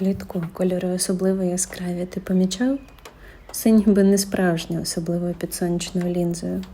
Влітку кольори особливо яскраві. Ти помічав? Все ніби не справжнє, особливо під сонячною лінзою.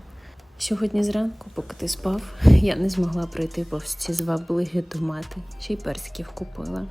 Сьогодні зранку, поки ти спав, я не змогла пройти повз ці звабливі томати, ще й персиків купила.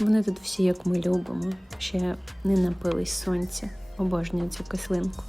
Вони тут всі, як ми любимо, ще не напились сонця, обожнюю цю кислинку.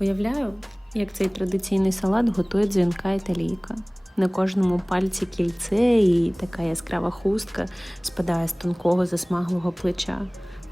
Уявляю, як цей традиційний салат готує дзвінка італійка. На кожному пальці кільце і така яскрава хустка спадає з тонкого засмаглого плеча.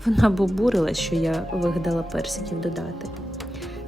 Вона б обурила, що я вигадала персиків додати.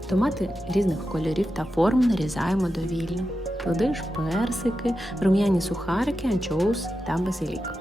Томати різних кольорів та форм нарізаємо довільно. Туди ж персики, рум'яні сухарики, анчоус та базилік.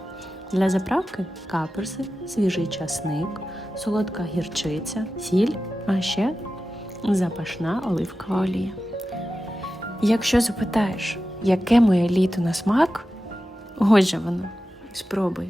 Для заправки каперси, свіжий часник, солодка гірчиця, сіль, а ще запашна оливкова олія. Якщо запитаєш, яке моє літо на смак, Отже воно. Спробуй.